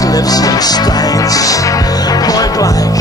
those lipstick stains. Point blank.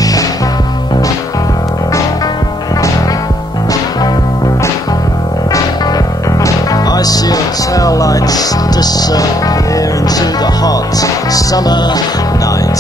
I see your tail lights disappear into the hot summer night.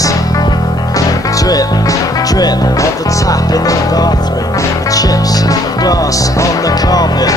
Drip, drip of the tap in the bathroom. The chips of glass on the carpet.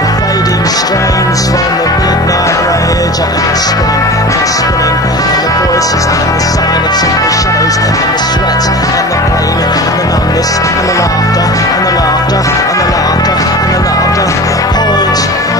The fading strains from the midnight rage. It's spinning, spinning. The voices and the silence and the shadows and the sweat and the pain and the numbness and the laughter and the laughter and the laughter and the laughter. Point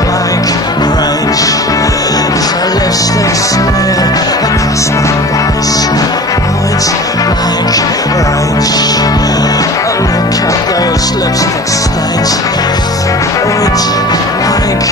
blank range. A lipstick smear across my face. Point blank range. Oh, look at those lipstick stains. Point blank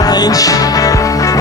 range.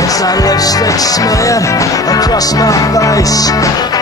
It's a lipstick smear across my face.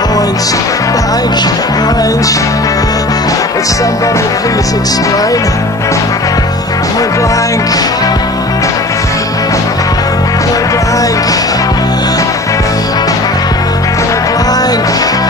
Point blank range. Would somebody please explain? Point blank. Point blank. Point blank.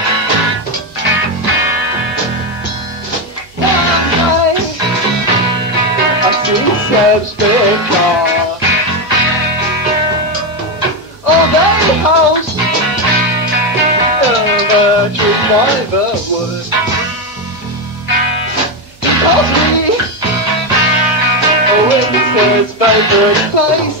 Place.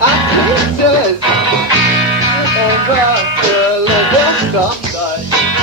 And he says, oh, that's a little someday.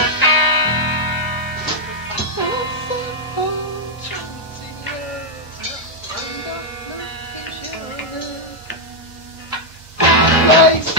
Face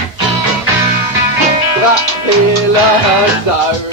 that has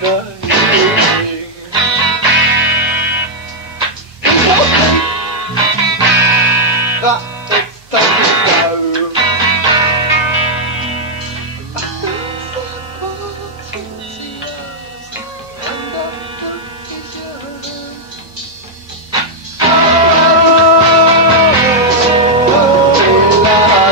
to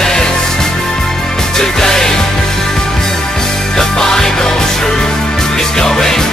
promises today. The final truth is going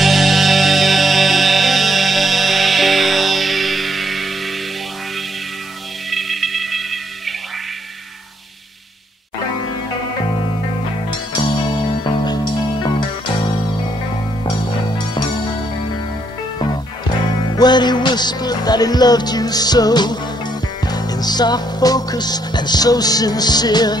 sincere.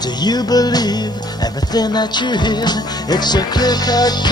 Do you believe everything that you hear? It's a clear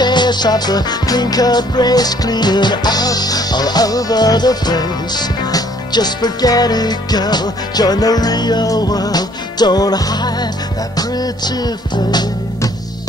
case of the clean cut race cleaning up all over the place. Just forget it, girl. Join the real world. Don't hide that pretty face.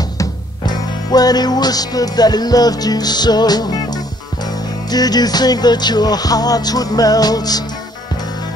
When he whispered that he loved you so, did you think that your heart would melt?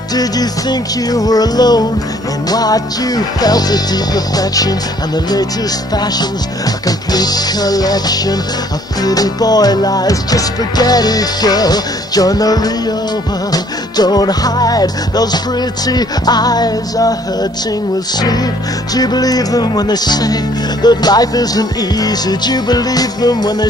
Did you think you were alone what you felt? A deep affection and the latest fashions, a complete collection of pretty boy lies. Just forget it, girl. Join the real world. Don't hide. Those pretty eyes are hurting with sleep. Do you believe them when they say that life isn't easy? Do you believe them when they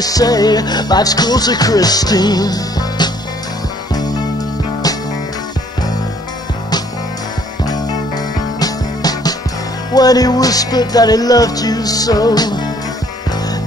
say life's cruel to Christine? When he whispered that he loved you so?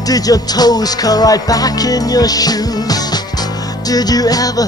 Did your toes curl right back in your shoes? Did you ever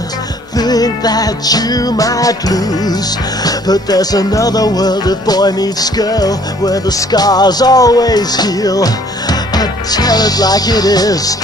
think that you might lose? But there's another world if boy meets girl where the scars always heal. But tell it like it is.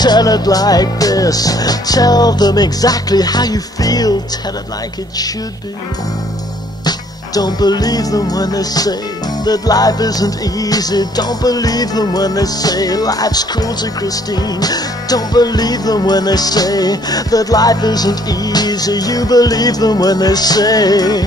Tell it like this. Tell them exactly how you feel. Tell it like it should be. Don't believe them when they say that life isn't easy. Don't believe them when they say life's cruel to Christine. Don't believe them when they say that life isn't easy. You believe them when they say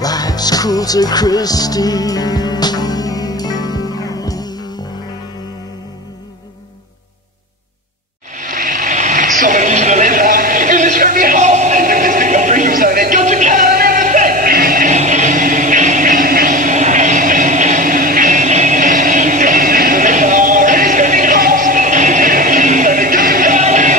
life's cruel to Christine.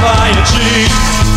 Hawaiian cheeks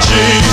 apologies.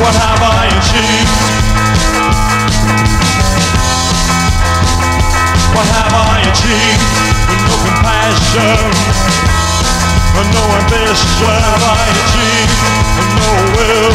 What have I achieved? What have I achieved? With no compassion and no ambition. What have I achieved? With no will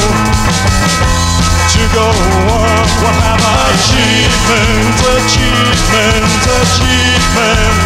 to go on. What have I? Achievement, achievement, achievement.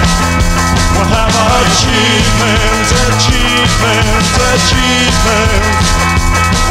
What have I? Achievement, achievement, achievement.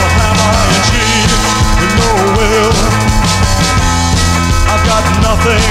What have I achieved? With no will. I've got nothing.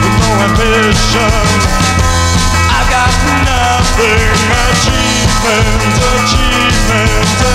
With no ambition. I've got nothing. Achievement, achievement.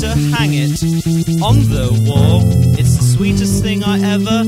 to hang it on the wall. It's the sweetest thing I ever